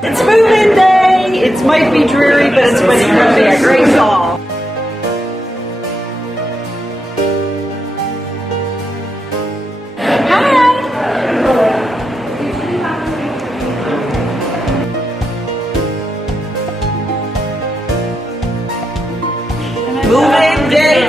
It might be dreary, but it's going to be a great fall. Hi! Moving Day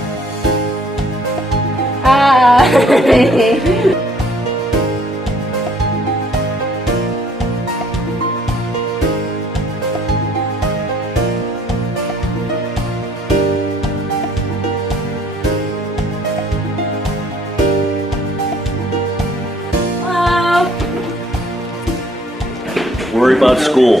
Worry about school.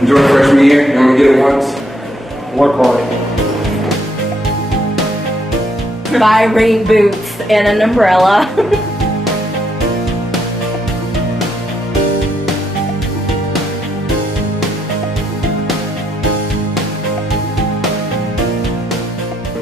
Enjoy freshman year. You only get it once. Work hard. Buy rain boots and an umbrella.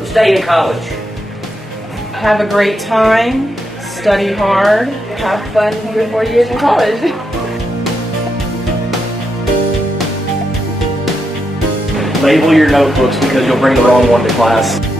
Stay in college. Have a great time. Study hard. Have fun your four years in college. Label your notebooks because you'll bring the wrong one to class.